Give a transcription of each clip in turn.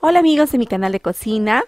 Hola amigos de mi canal de cocina,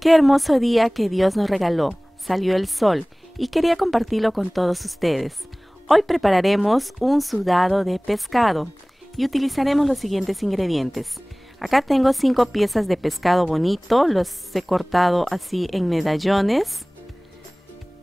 qué hermoso día que Dios nos regaló, salió el sol y quería compartirlo con todos ustedes. Hoy prepararemos un sudado de pescado y utilizaremos los siguientes ingredientes. Acá tengo cinco piezas de pescado bonito, los he cortado así en medallones.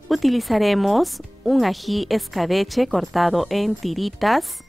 Utilizaremos un ají escabeche cortado en tiritas,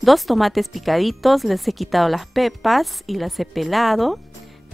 dos tomates picaditos, les he quitado las pepas y las he pelado,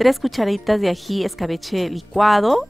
3 cucharaditas de ají escabeche licuado,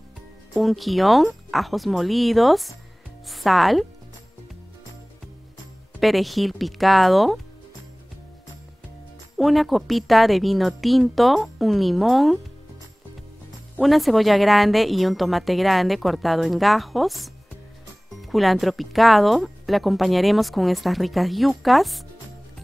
un guion, ajos molidos, sal, perejil picado, una copita de vino tinto, un limón, una cebolla grande y un tomate grande cortado en gajos, culantro picado, le acompañaremos con estas ricas yucas,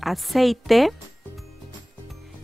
aceite,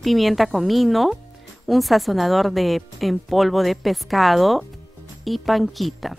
pimienta comino, un sazonador de, en polvo de pescado y panquita.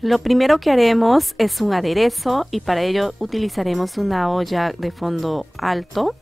Lo primero que haremos es un aderezo y para ello utilizaremos una olla de fondo alto.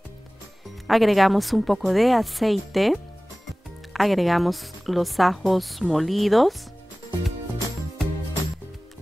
Agregamos un poco de aceite. Agregamos los ajos molidos.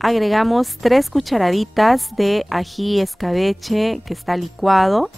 Agregamos 3 cucharaditas de ají escabeche que está licuado.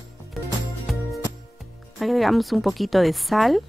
Agregamos un poquito de sal.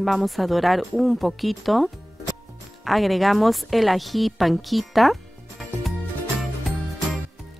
Vamos a dorar un poquito. Agregamos el ají panquita.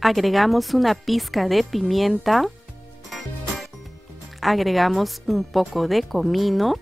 Agregamos una pizca de pimienta. Agregamos un poco de comino.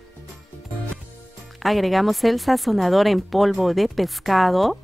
Agregamos el sazonador en polvo de pescado.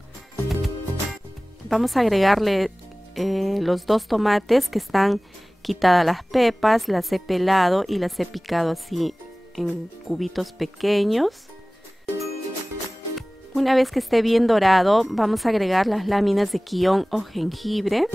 Vamos a agregarle eh, los dos tomates que están quitadas las pepas, las he pelado y las he picado así en cubitos pequeños. Una vez que esté bien dorado, vamos a agregar las láminas de quión o jengibre.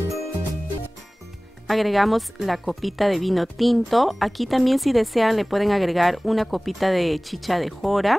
Agregamos la copita de vino tinto. Aquí también si desean le pueden agregar una copita de chicha de jora.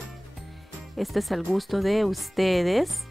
Esto es al gusto de ustedes.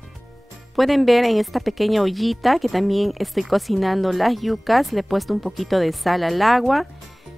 Pueden ver en esta pequeña ollita que también estoy cocinando las yucas. Le he puesto un poquito de sal al agua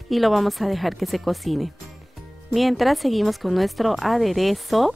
y lo vamos a dejar que se cocine. Mientras seguimos con nuestro aderezo,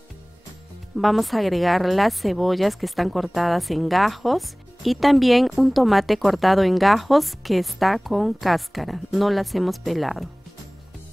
vamos a agregar las cebollas que están cortadas en gajos y también un tomate cortado en gajos que está con cáscara, no las hemos pelado.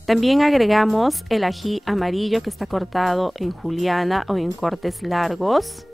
También agregamos el ají amarillo que está cortado en juliana o en cortes largos.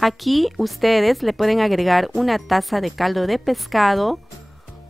Aquí ustedes le pueden agregar una taza de caldo de pescado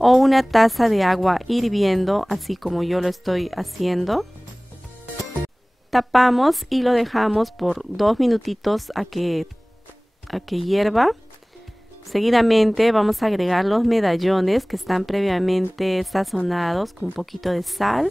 o una taza de agua hirviendo, así como yo lo estoy haciendo. Tapamos y lo dejamos por dos minutitos a que, a que hierva. Seguidamente vamos a agregar los medallones que están previamente sazonados con un poquito de sal.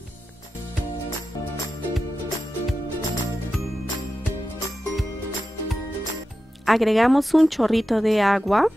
Agregamos un chorrito de agua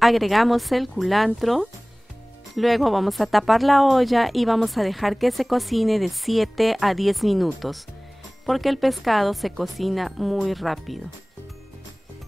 agregamos el culantro, luego vamos a tapar la olla y vamos a dejar que se cocine de 7 a 10 minutos, porque el pescado se cocina muy rápido.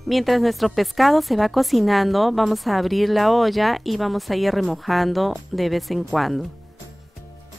Mientras nuestro pescado se va cocinando, vamos a abrir la olla y vamos a ir remojando de vez en cuando.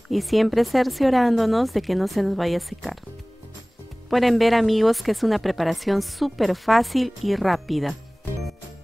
Y siempre cerciorándonos de que no se nos vaya a secar. Pueden ver amigos que es una preparación súper fácil y rápida.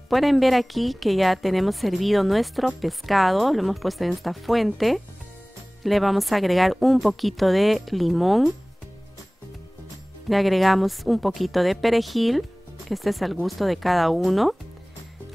Pueden ver aquí que ya tenemos servido nuestro pescado, lo hemos puesto en esta fuente. Le vamos a agregar un poquito de limón. Le agregamos un poquito de perejil. Este es al gusto de cada uno.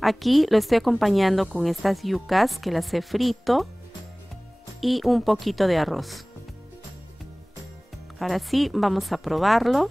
Aquí lo estoy acompañando con estas yucas que las he frito y un poquito de arroz. Ahora sí, vamos a probarlo.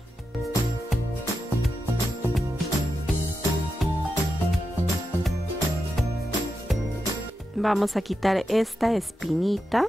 Vamos a quitar esta espinita.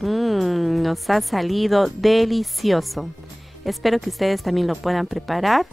Mmm, nos ha salido delicioso. Espero que ustedes también lo puedan preparar.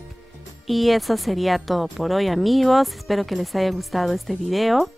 Y eso sería todo por hoy amigos. Espero que les haya gustado este video.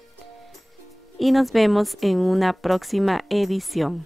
Y nos vemos en una próxima edición.